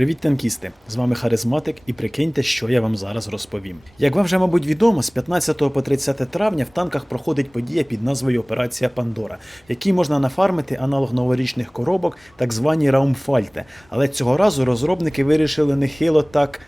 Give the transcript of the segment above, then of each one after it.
Привіт, танкісти! З вами Харизматик, і прикиньте, що я вам зараз розповім. Як вам вже, мабуть, відомо, з 15 по 30 травня в танках проходить подія під назвою Операція Пандора, в якій можна нафармити аналог новорічних коробок, так звані Раумфальте. Але цього разу розробники вирішили нехило так.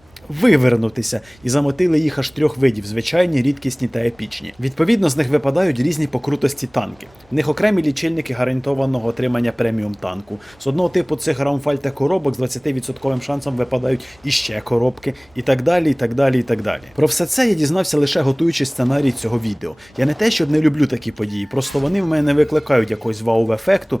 Вивернутися і замотили їх аж трьох видів: звичайні, рідкісні та епічні. Відповідно, з них випадають різні по крутості танки. В них окремі лічильники гарантованого отримання преміум танку. З одного типу цих раумфальте коробок з 20% шансом випадають іще коробки, і так далі, і так далі, і так далі. Про все це я дізнався лише готуючи сценарій цього відео. Я не те, щоб не люблю такі події, просто вони в мене не викликають якогось вау-ефекту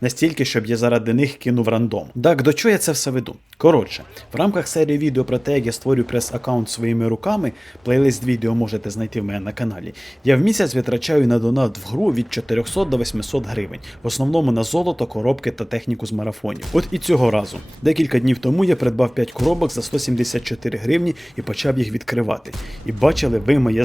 настільки, щоб я заради них кинув рандом. Так, до чого я це все веду? Коротше, в рамках серії відео про те, як я створюю прес-аккаунт своїми руками, плейлист відео можете знайти в мене на каналі. Я в місяць витрачаю на донат в гру від 400 до 800 гривень, в основному на золото, коробки та техніку з марафонів. От і цього разу. Декілька днів тому я придбав 5 коробок за 174 гривні і почав їх відкривати. І бачили ви моє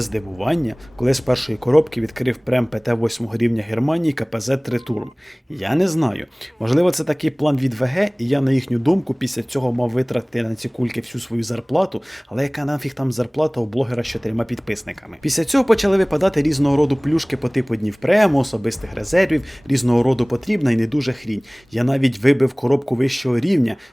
здивування, коли з першої коробки відкрив прем ПТ 8 рівня Германії КПЗ 3 Турм. Я не знаю. Можливо, це такий план від ВГ, і я на їхню думку після цього мав витратити на ці кульки всю свою зарплату, але яка нафіг там зарплата у блогера з чотирма підписниками. Після цього почали випадати різного роду плюшки по типу днів прему, особистих резервів, різного роду потрібна і не дуже хрінь. Я навіть вибив коробку вищого рівня,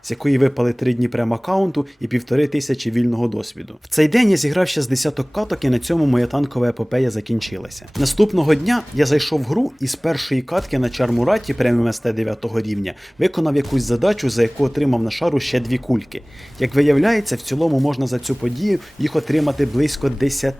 з якої випали три дні прем аккаунту і півтори тисячі вільного досвіду. В цей день я зіграв ще з десяток каток, і на цьому моя танкова епопея закінчилася. Наступного дня я зайшов в гру і з першої катки на чармураті преміум СТ 9 рівня виконав якусь задачу, за яку отримав на шару ще дві кульки. Як виявляється, в цілому можна за цю подію їх отримати близько 10.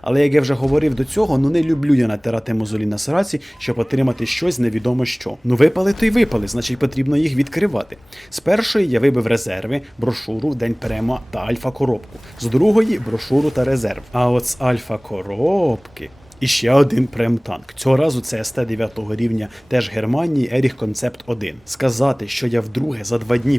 Але як я вже говорив до цього, ну не люблю я натирати мозолі на сраці, щоб отримати щось невідомо що. Ну випали то й випали, значить потрібно їх відкривати. З першої я вибив резерви, брошуру, день према та альфа коробку. З другої брошуру та резерв. А от з альфа коробки. І ще один прем-танк. Цього разу це СТ 9 рівня теж Германії Еріх Концепт 1. Сказати, що я вдруге за два дні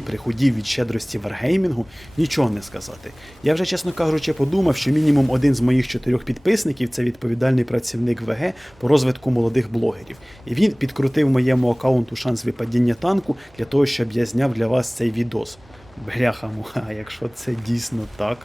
прихудів від щедрості варгеймінгу, нічого не сказати. Я вже, чесно кажучи, подумав, що мінімум один з моїх чотирьох підписників це відповідальний працівник ВГ по розвитку молодих блогерів. І він підкрутив моєму аккаунту шанс випадіння танку для того, щоб я зняв для вас цей відос. Бляха муха, якщо це дійсно так.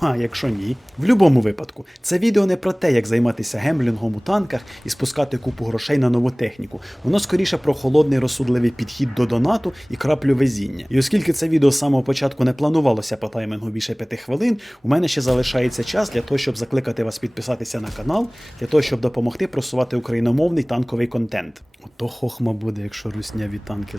А якщо ні, в будь-якому випадку, це відео не про те, як займатися гемблінгом у танках і спускати купу грошей на нову техніку. Воно скоріше про холодний розсудливий підхід до донату і краплю везіння. І оскільки це відео з самого початку не планувалося по таймінгу більше 5 хвилин, у мене ще залишається час для того, щоб закликати вас підписатися на канал, для того, щоб допомогти просувати україномовний танковий контент. Ото хохма буде, якщо русняві танки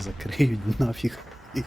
закриють нафіг.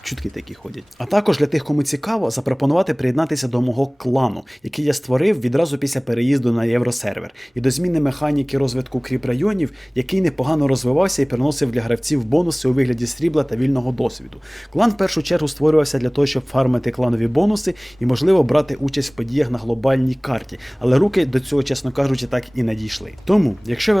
Чутки такі ходять. А також для тих, кому цікаво, запропонувати приєднатися до мого клану, який я створив відразу після переїзду на євросервер, і до зміни механіки розвитку кріп районів, який непогано розвивався і приносив для гравців бонуси у вигляді срібла та вільного досвіду. Клан в першу чергу створювався для того, щоб фармити кланові бонуси і, можливо, брати участь в подіях на глобальній карті. Але руки до цього, чесно кажучи, так і не дійшли. Тому, якщо ви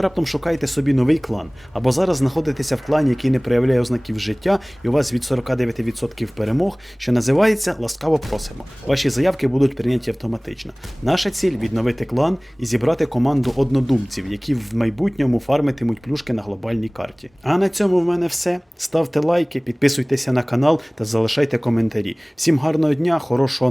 раптом шукаєте собі новий клан, або зараз знаходитеся в клані, який не проявляє ознаків життя, і у вас від 49% перемог, що називається ласкаво просимо. Ваші заявки будуть прийняті автоматично. Наша ціль відновити клан і зібрати команду однодумців, які в майбутньому фармитимуть плюшки на глобальній карті. А на цьому в мене все. Ставте лайки, підписуйтеся на канал та залишайте коментарі. Всім гарного дня, хорошого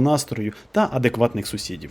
настрою та адекватних сусідів.